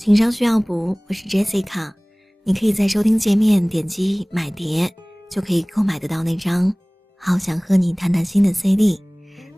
情商需要补，我是 Jessica。你可以在收听界面点击买碟，就可以购买得到那张《好想和你谈谈心》的 CD。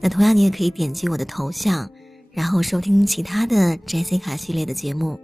那同样，你也可以点击我的头像，然后收听其他的 Jessica 系列的节目，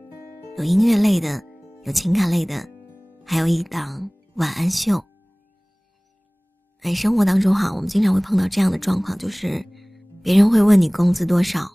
有音乐类的，有情感类的，还有一档晚安秀。哎，生活当中哈，我们经常会碰到这样的状况，就是别人会问你工资多少，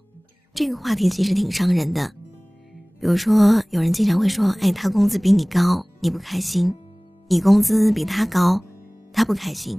这个话题其实挺伤人的。比如说，有人经常会说：“哎，他工资比你高，你不开心；你工资比他高，他不开心。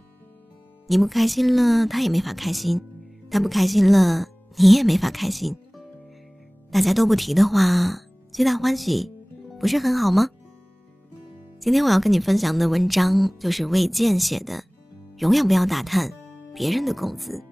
你不开心了，他也没法开心；他不开心了，你也没法开心。大家都不提的话，皆大欢喜，不是很好吗？”今天我要跟你分享的文章就是魏健写的。永远不要打探别人的工资。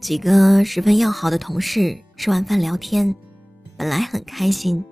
几个十分要好的同事吃完饭聊天，本来很开心，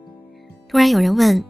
突然有人问：“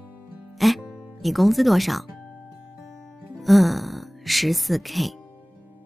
哎，你工资多少？”“嗯，十四 K。”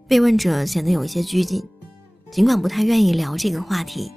被问者显得有一些拘谨，尽管不太愿意聊这个话题，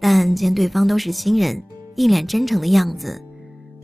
但见对方都是新人，一脸真诚的样子，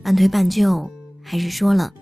半推半就，还是说了。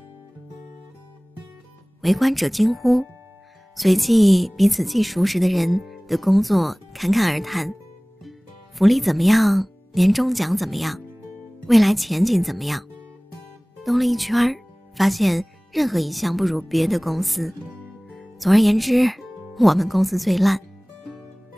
围观者惊呼，随即彼此既熟识的人的工作侃侃而谈，福利怎么样？年终奖怎么样？未来前景怎么样？兜了一圈，发现任何一项不如别的公司。总而言之，我们公司最烂。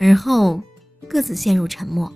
而后各自陷入沉默。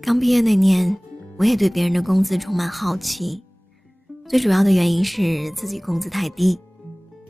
刚毕业那年，我也对别人的工资充满好奇。最主要的原因是自己工资太低，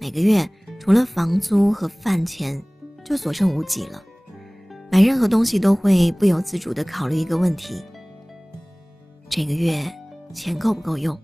每个月除了房租和饭钱，就所剩无几了。买任何东西都会不由自主地考虑一个问题：这个月钱够不够用？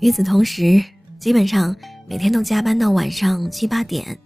与此同时，基本上每天都加班到晚上七八点，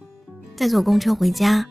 再坐公车回家，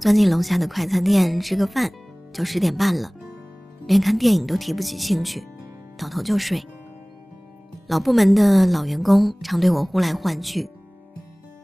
钻进楼下的快餐店吃个饭，就十点半了，连看电影都提不起兴趣，倒头就睡。老部门的老员工常对我呼来唤去，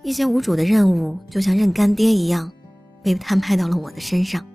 一些无主的任务就像认干爹一样，被摊派到了我的身上。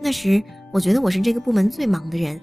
那时，我觉得我是这个部门最忙的人，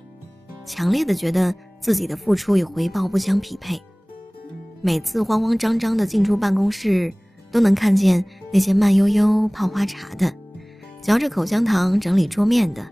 强烈的觉得自己的付出与回报不相匹配。每次慌慌张张的进出办公室，都能看见那些慢悠悠泡花茶的，嚼着口香糖整理桌面的，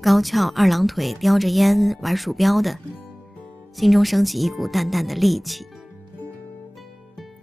高翘二郎腿叼着烟玩鼠标的。心中升起一股淡淡的戾气。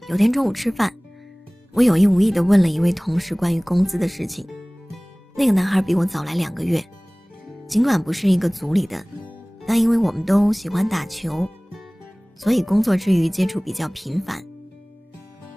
有天中午吃饭，我有意无意地问了一位同事关于工资的事情。那个男孩比我早来两个月，尽管不是一个组里的，但因为我们都喜欢打球，所以工作之余接触比较频繁。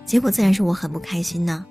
结果自然是我很不开心呢。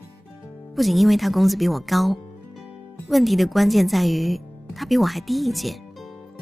不仅因为他工资比我高，问题的关键在于他比我还低一届，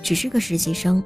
只是个实习生。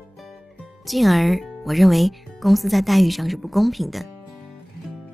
进而，我认为公司在待遇上是不公平的。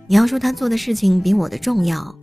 你要说他做的事情比我的重要，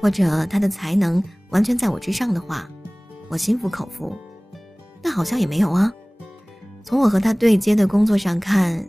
或者他的才能完全在我之上的话，我心服口服。但好像也没有啊。从我和他对接的工作上看，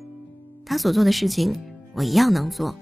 他所做的事情我一样能做。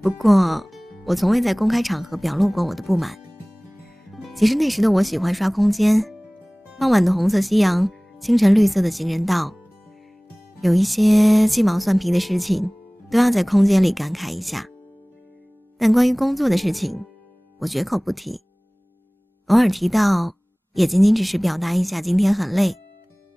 不过，我从未在公开场合表露过我的不满。其实那时的我喜欢刷空间，傍晚的红色夕阳，清晨绿色的行人道。有一些鸡毛蒜皮的事情，都要在空间里感慨一下。但关于工作的事情，我绝口不提。偶尔提到，也仅仅只是表达一下今天很累，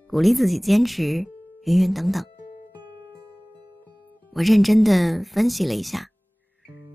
鼓励自己坚持，云云等等。我认真的分析了一下，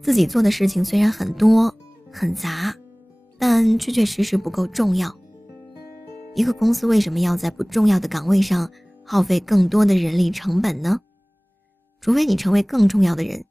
自己做的事情虽然很多很杂，但确确实实不够重要。一个公司为什么要在不重要的岗位上？耗费更多的人力成本呢？除非你成为更重要的人，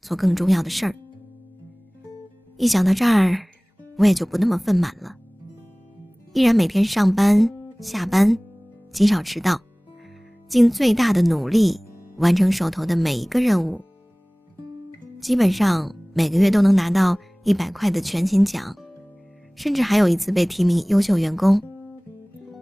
做更重要的事儿。一想到这儿，我也就不那么愤满了。依然每天上班下班，极少迟到，尽最大的努力完成手头的每一个任务。基本上每个月都能拿到一百块的全勤奖，甚至还有一次被提名优秀员工。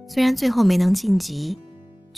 虽然最后没能晋级。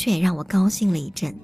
却也让我高兴了一阵。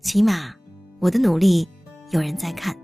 起码，我的努力有人在看。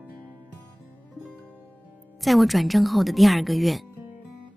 在我转正后的第二个月，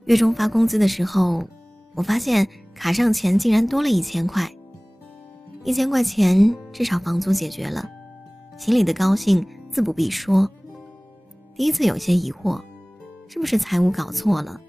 月中发工资的时候，我发现卡上钱竟然多了一千块。一千块钱至少房租解决了，心里的高兴自不必说。第一次有些疑惑，是不是财务搞错了？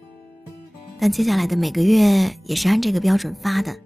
但接下来的每个月也是按这个标准发的，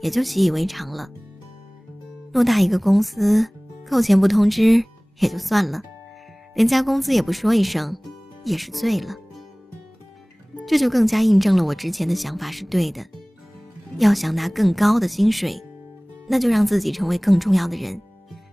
也就习以为常了。偌大一个公司，扣钱不通知也就算了，连加工资也不说一声，也是醉了。这就更加印证了我之前的想法是对的。要想拿更高的薪水。那就让自己成为更重要的人，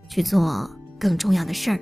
去做更重要的事儿。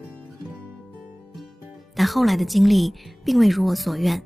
但后来的经历并未如我所愿，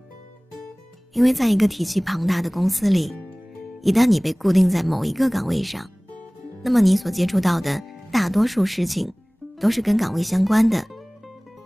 因为在一个体系庞大的公司里，一旦你被固定在某一个岗位上，那么你所接触到的大多数事情都是跟岗位相关的，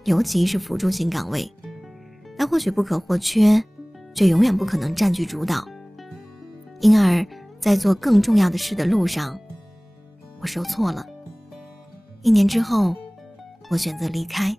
尤其是辅助性岗位，它或许不可或缺，却永远不可能占据主导。因而，在做更重要的事的路上。我受挫了。一年之后，我选择离开。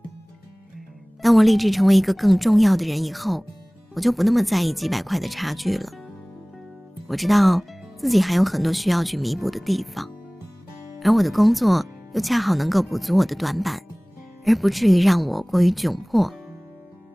当我立志成为一个更重要的人以后，我就不那么在意几百块的差距了。我知道自己还有很多需要去弥补的地方，而我的工作又恰好能够补足我的短板，而不至于让我过于窘迫。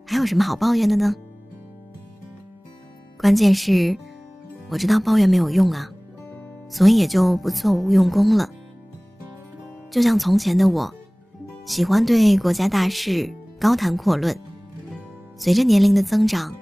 还有什么好抱怨的呢？关键是，我知道抱怨没有用啊，所以也就不做无用功了。就像从前的我，喜欢对国家大事高谈阔论。随着年龄的增长，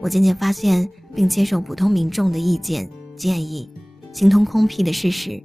我渐渐发现并接受普通民众的意见建议，形同空僻的事实，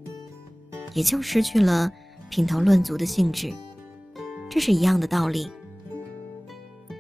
也就失去了品头论足的性质。这是一样的道理。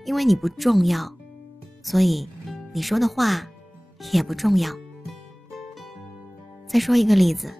因为你不重要，所以你说的话也不重要。再说一个例子。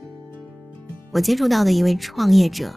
我接触到的一位创业者，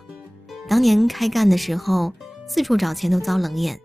当年开干的时候，四处找钱都遭冷眼，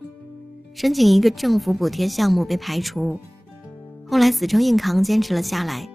申请一个政府补贴项目被排除，后来死撑硬扛坚持了下来。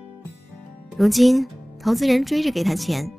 如今投资人追着给他钱，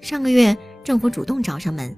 上个月政府主动找上门，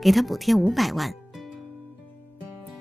给他补贴五百万。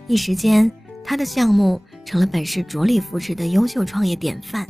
一时间，他的项目成了本市着力扶持的优秀创业典范。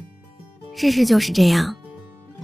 事实就是这样，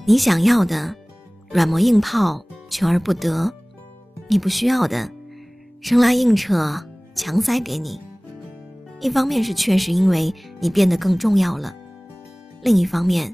你想要的。软磨硬泡，求而不得；你不需要的，生拉硬扯，强塞给你。一方面是确实因为你变得更重要了，另一方面，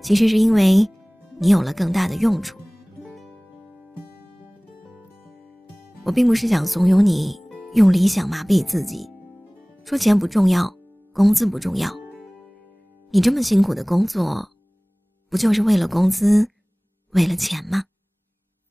其实是因为你有了更大的用处。我并不是想怂恿你用理想麻痹自己，说钱不重要，工资不重要。你这么辛苦的工作，不就是为了工资？为了钱吗？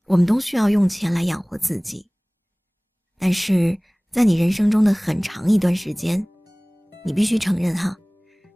我们都需要用钱来养活自己。但是在你人生中的很长一段时间，你必须承认哈，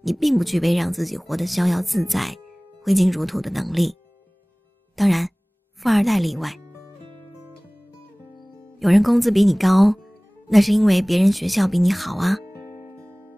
你并不具备让自己活得逍遥自在、挥金如土的能力。当然，富二代例外。有人工资比你高，那是因为别人学校比你好啊；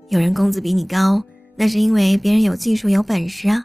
有人工资比你高，那是因为别人有技术、有本事啊；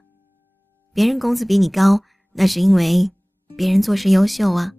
别人工资比你高。那是因为别人做事优秀啊，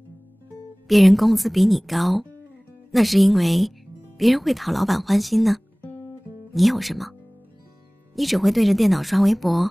别人工资比你高，那是因为别人会讨老板欢心呢。你有什么？你只会对着电脑刷微博，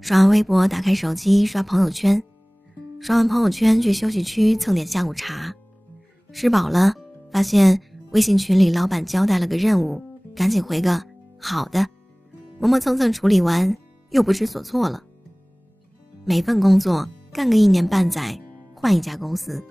刷完微博打开手机刷朋友圈，刷完朋友圈去休息区蹭点下午茶，吃饱了发现微信群里老板交代了个任务，赶紧回个好的，磨磨蹭蹭处理完又不知所措了。每份工作干个一年半载，换一家公司，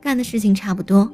干的事情差不多，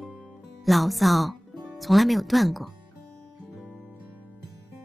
牢骚从来没有断过。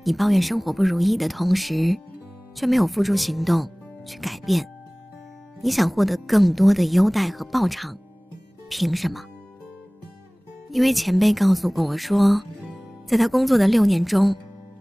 你抱怨生活不如意的同时，却没有付出行动去改变。你想获得更多的优待和报偿，凭什么？因为前辈告诉过我说，在他工作的六年中，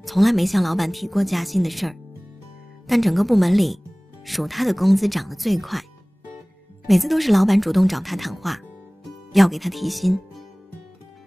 从来没向老板提过加薪的事儿，但整个部门里。属他的工资涨得最快，每次都是老板主动找他谈话，要给他提薪。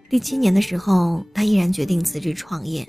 第七年的时候，他毅然决定辞职创业，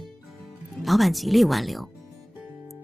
老板极力挽留，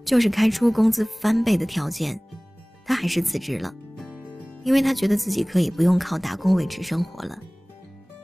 就是开出工资翻倍的条件，他还是辞职了，因为他觉得自己可以不用靠打工维持生活了，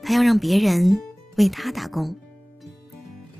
他要让别人为他打工。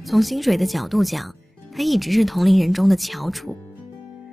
从薪水的角度讲，他一直是同龄人中的翘楚，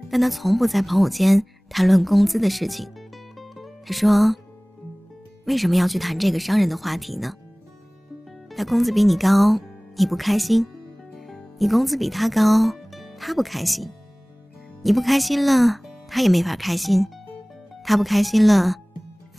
但他从不在朋友间谈论工资的事情。他说：“为什么要去谈这个伤人的话题呢？他工资比你高，你不开心；你工资比他高，他不开心。你不开心了，他也没法开心；他不开心了，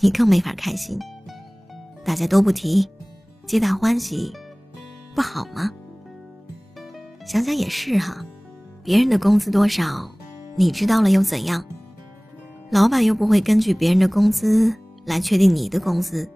你更没法开心。大家都不提，皆大欢喜，不好吗？”想想也是哈，别人的工资多少，你知道了又怎样？老板又不会根据别人的工资来确定你的工资，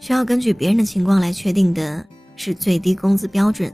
需要根据别人的情况来确定的是最低工资标准。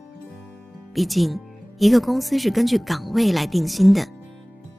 毕竟，一个公司是根据岗位来定薪的。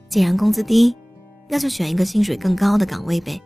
既然工资低，那就选一个薪水更高的岗位呗。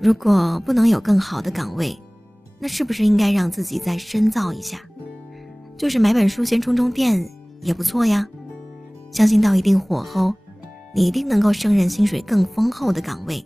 如果不能有更好的岗位，那是不是应该让自己再深造一下？就是买本书先充充电也不错呀，相信到一定火候，你一定能够胜任薪水更丰厚的岗位。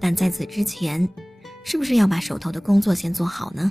但在此之前，是不是要把手头的工作先做好呢？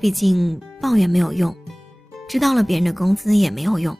毕竟抱怨没有用，知道了别人的工资也没有用。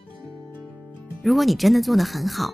如果你真的做得很好，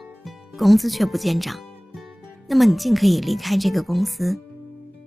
工资却不见涨，那么你尽可以离开这个公司，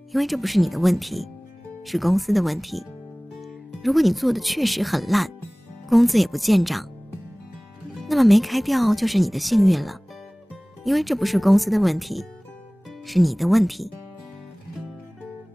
因为这不是你的问题，是公司的问题。如果你做的确实很烂，工资也不见涨，那么没开掉就是你的幸运了，因为这不是公司的问题，是你的问题。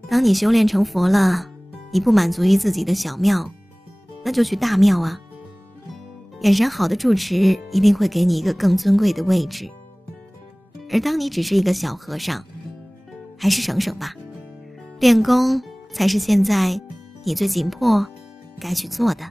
当你修炼成佛了，你不满足于自己的小庙，那就去大庙啊。眼神好的住持一定会给你一个更尊贵的位置，而当你只是一个小和尚，还是省省吧，练功才是现在你最紧迫。该去做的。